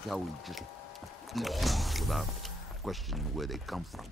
like how we just without questioning where they come from.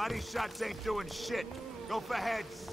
Body shots ain't doing shit. Go for heads.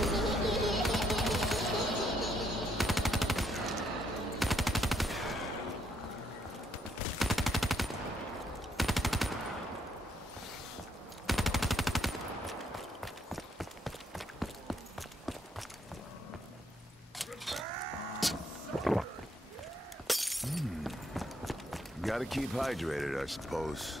Gotta keep hydrated, I suppose.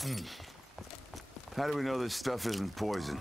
Hmm. How do we know this stuff isn't poison?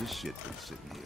This shit been sitting here?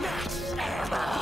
Max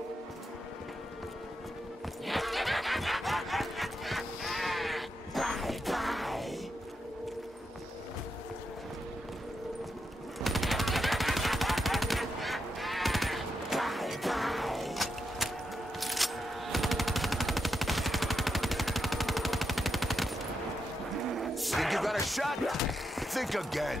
Think again.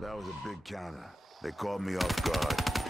That was a big counter. They caught me off guard.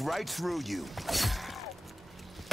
right through you.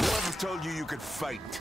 Whoever told you you could fight?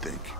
think.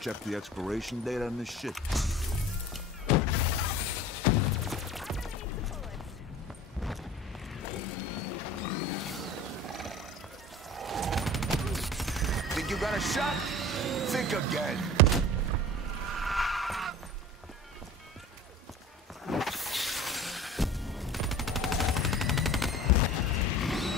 check the expiration date on this ship.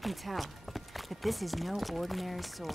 I can tell that this is no ordinary sword.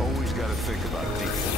Always gotta think about defense.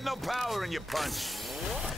got no power in your punch.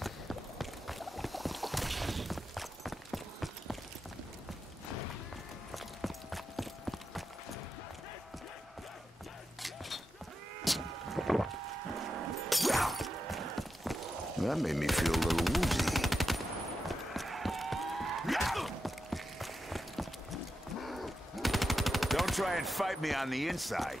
fight me on the inside.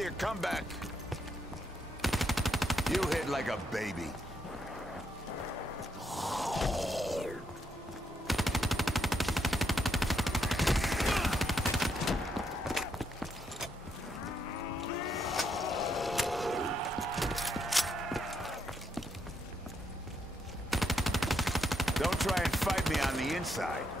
inside.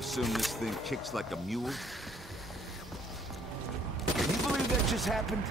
assume this thing kicks like a mule? Can you believe that just happened?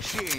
Shield.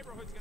neighborhood's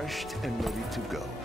refreshed and ready to go.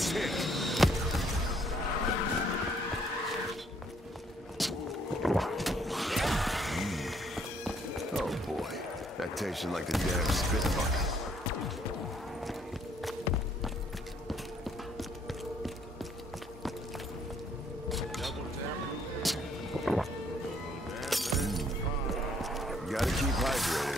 First hit.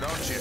Don't you?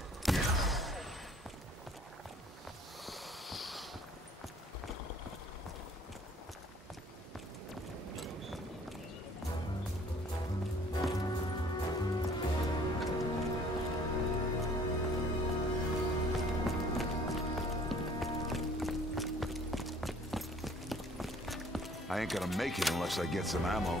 Ain't gonna make it unless I get some ammo.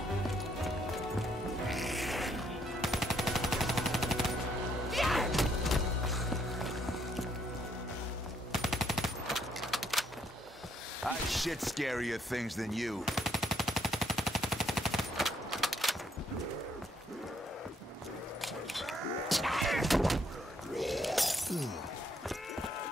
I shit scarier things than you.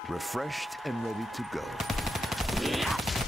Refreshed and ready to go.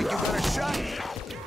Think you got a shot?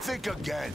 Think again.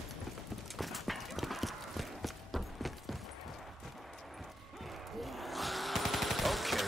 Okay,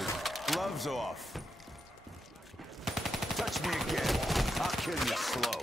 gloves off. Touch me again. I'll kill you slow.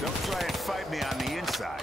Don't try and fight me on the inside.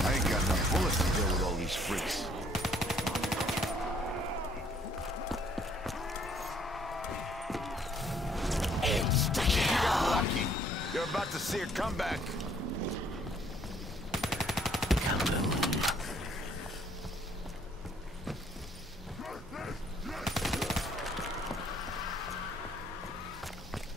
I ain't got enough bullets to deal with all these freaks. Insta-kill! Lucky. You're about to see a comeback.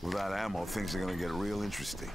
Without ammo, things are gonna get real interesting.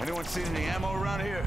Anyone seen any ammo around here?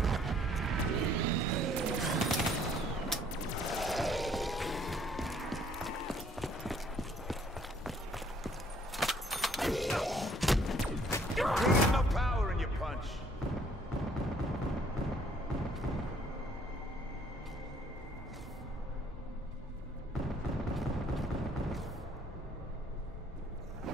Bring no power in your punch.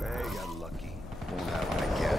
They got lucky. Won't happen again.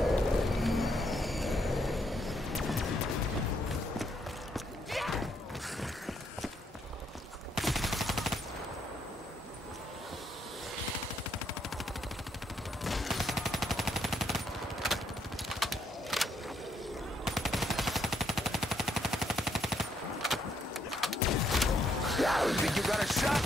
Think you got a shot?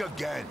Again.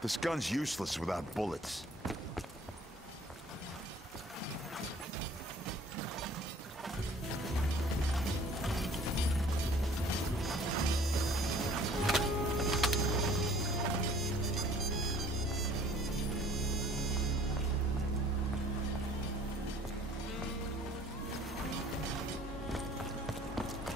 This gun's useless without bullets.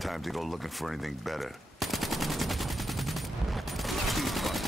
Time to go looking for anything better. Speed punch.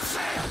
Sam!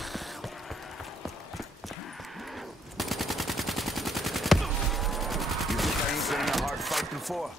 You think I ain't been in a hard fight before?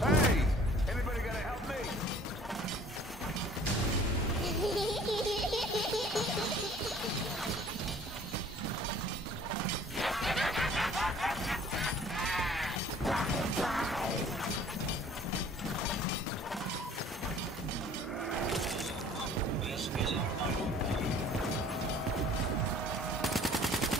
Hey! Anybody gonna help me?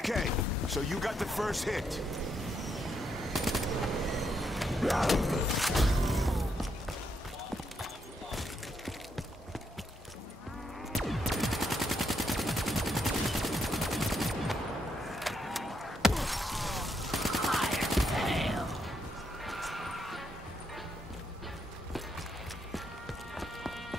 Okay, so you got the first hit.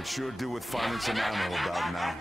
Could sure do with finding some ammo about now.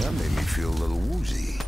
That made me feel a little woozy.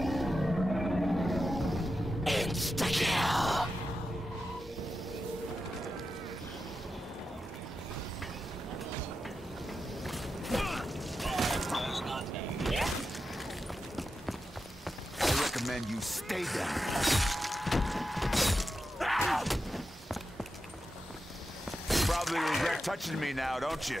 Touching me now, don't you?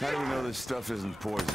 How do we know this stuff isn't poison?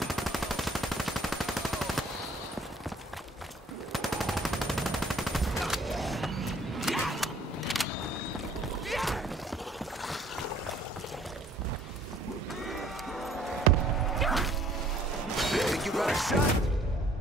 You got a shot?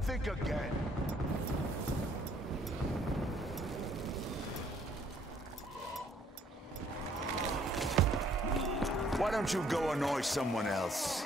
Think again. Why don't you go annoy someone else?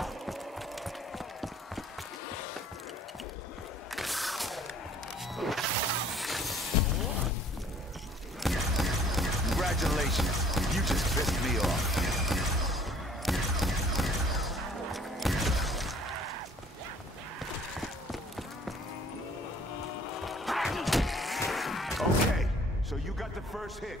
Okay, so you got the first hit.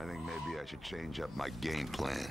I think maybe I should change up my game plan.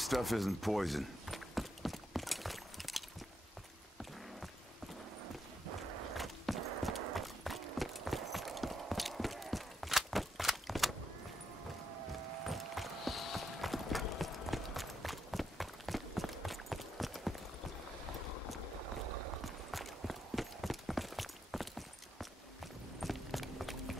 Stuff isn't poison?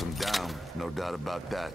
Them down, no doubt about that.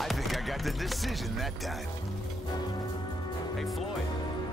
I think I got the decision that time. Hey, Floyd.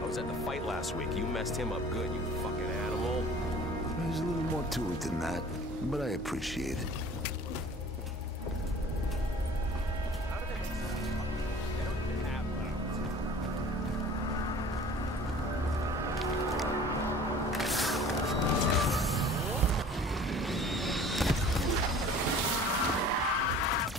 I was at the fight last week. You messed him up good, you fucking animal. There's a little more to it than that, but I appreciate it.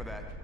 For that.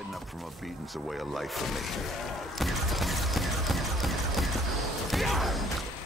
Getting up from a beating's a way of life for me.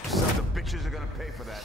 Some of the bitches are gonna pay for that.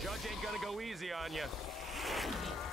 Judge ain't gonna go easy on you.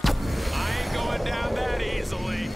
I ain't going down that easily.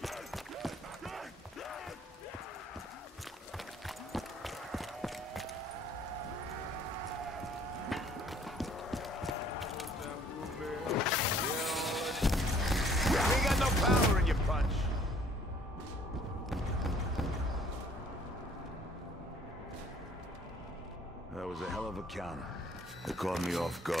Me off guard.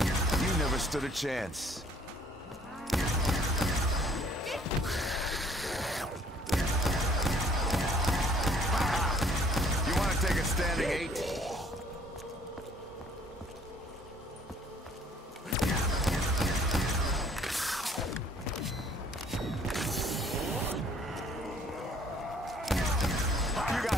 You never stood a chance.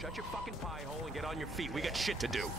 Shut your fucking pie hole and get on your feet. We got shit to do.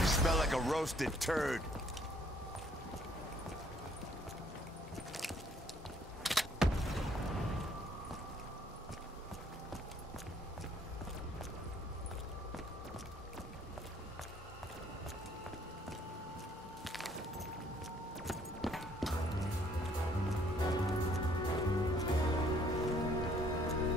You smell like a roasted turd.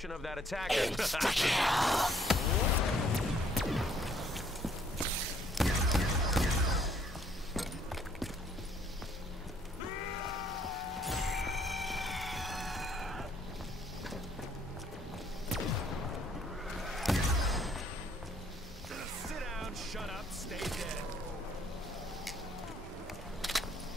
Description of that attacker?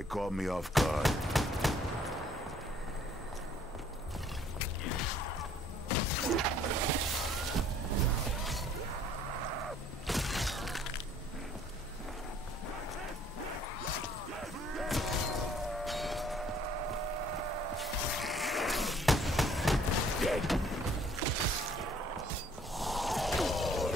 They caught me off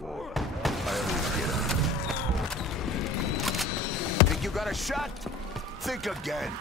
before. I always get up. Think you got a shot? Think again.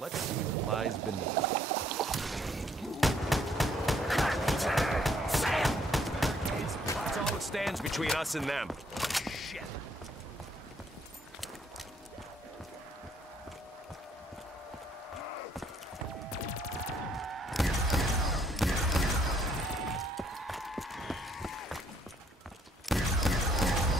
Let's see what lies beneath. Sam! That's all that stands between us and them.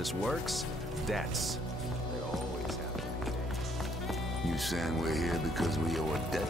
This works. Debts. They always happen. You saying we're here because we owe a debt?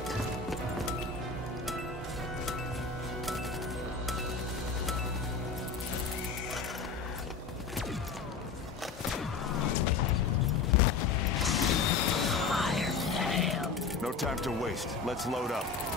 No time to waste. Let's load up.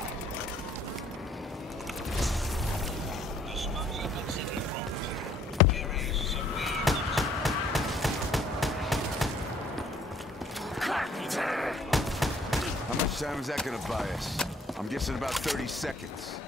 Time is that gonna buy us? I'm guessing about 30 seconds.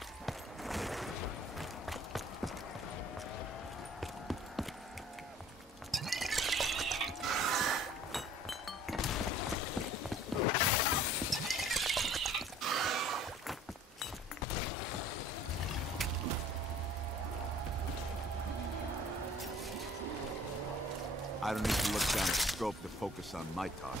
I don't need to look down the scope to focus on my target.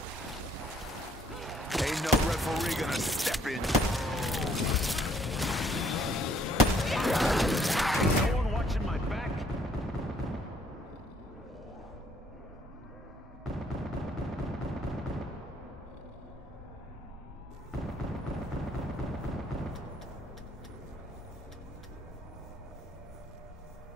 Ain't no referee gonna step in.